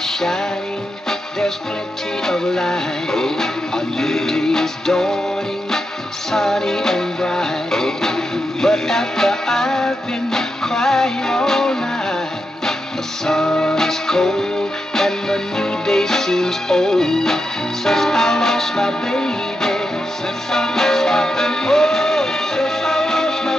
shining, there's plenty of light. Oh, A new day is dawning, sunny and bright. Oh, but after I've been crying all night, the sun is cold and the new day seems old. Since I lost my baby, since I lost my baby, oh, since I lost my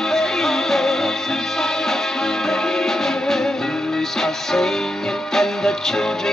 baby, since I lost my baby. Birds are singing and the children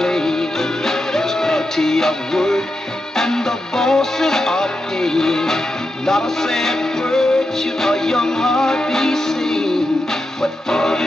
are. There's plenty of work and the bosses are paying. Not a sad word should a young heart be seen. But fathers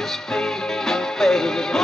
is fading fast.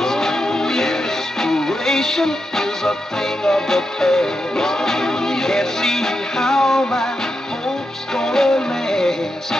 Inspiration is a thing of the past. Oh, Can't see how my hope's gonna last.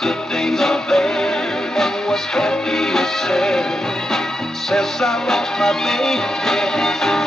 Good things are bad, and what's happy is sad. Since I lost my baby,